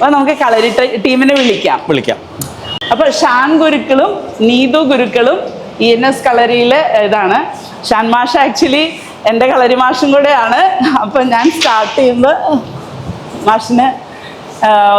അപ്പൊ നമുക്ക് കളരി ടീമിനെ വിളിക്കാം. വിളിക്കാം. അപ്പൊ ഷാൻ ഗുരുക്കളും നീതു ഗുരുക്കളും ഇ എൻ എസ് കളരിയിലെ ഇതാണ്. ഷാൻ മാഷ ആക്ച്വലി എന്റെ കളരി മാഷും കൂടെയാണ്. അപ്പൊ ഞാൻ സ്റ്റാർട്ട് ചെയ്യുമ്പോൾ മാഷിന്.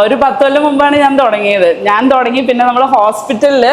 ഒരു പത്ത് കൊല്ലം മുമ്പാണ് ഞാൻ തുടങ്ങിയത്. ഞാൻ തുടങ്ങി പിന്നെ നമ്മൾ ഹോസ്പിറ്റലിൽ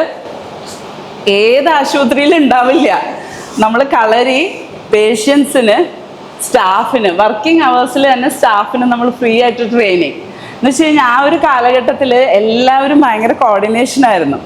ഏത് ആശുപത്രിയിലും ഉണ്ടാവില്ല. നമ്മൾ കളരി പേഷ്യൻസിന് സ്റ്റാഫിന് വർക്കിംഗ് അവേഴ്സിൽ തന്നെ സ്റ്റാഫിന് നമ്മൾ ഫ്രീ ആയിട്ട് ട്രെയിനിങ് എന്ന് വെച്ച് കഴിഞ്ഞാൽ ആ ഒരു കാലഘട്ടത്തിൽ എല്ലാവരും ഭയങ്കര കോർഡിനേഷൻ ആയിരുന്നു.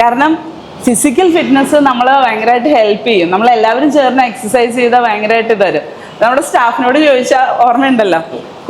കാരണം ഫിസിക്കൽ ഫിറ്റ്നസ് നമ്മളെ ഭയങ്കരമായിട്ട് ഹെൽപ്പ് ചെയ്യും. നമ്മൾ എല്ലാവരും ചേർന്ന് എക്സസൈസ് ചെയ്താൽ ഭയങ്കരമായിട്ട് തരും നമ്മുടെ സ്റ്റാഫിനോട് ചോദിച്ചാൽ ഓർമ്മയുണ്ടല്ലോ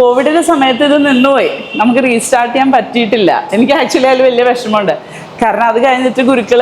കോവിഡിന്റെ സമയത്ത് ഇത് നിന്നുപോയി. നമുക്ക് റീസ്റ്റാർട്ട് ചെയ്യാൻ പറ്റിയിട്ടില്ല. എനിക്ക് ആക്ച്വലി അതിൽ വലിയ വിഷമമുണ്ട്. കാരണം അത് കഴിഞ്ഞിട്ട് ഗുരുക്കൾ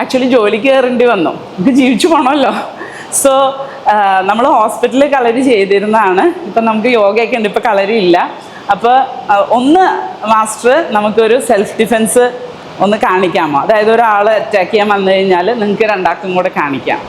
ആക്ച്വലി ജോലിക്ക് കയറേണ്ടി വന്നു. നമുക്ക് ജീവിച്ചു പോകണമല്ലോ സോ നമ്മൾ ഹോസ്പിറ്റലിൽ കളരി ചെയ്തിരുന്നതാണ്. ഇപ്പം നമുക്ക് യോഗയൊക്കെ ഉണ്ട്. ഇപ്പം കളരി ഇല്ല അപ്പോൾ ഒന്ന് മാസ്റ്റർ നമുക്കൊരു സെൽഫ് ഡിഫെൻസ് ഒന്ന് കാണിക്കാമോ? അതായത് ഒരാൾ അറ്റാക്ക് ചെയ്യാൻ വന്നു കഴിഞ്ഞാൽ നിങ്ങൾക്ക് രണ്ടാൾക്കും കൂടെ കാണിക്കാം.